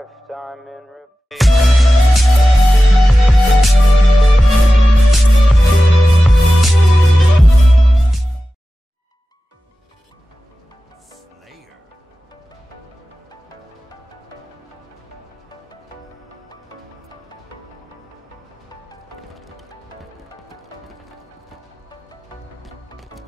lifetime in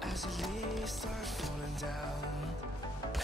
As the leaves start falling down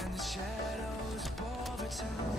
and the shadows over time.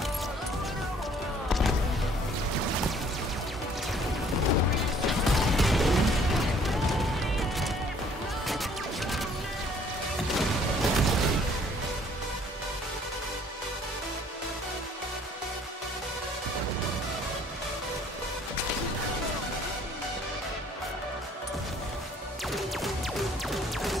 Let's go.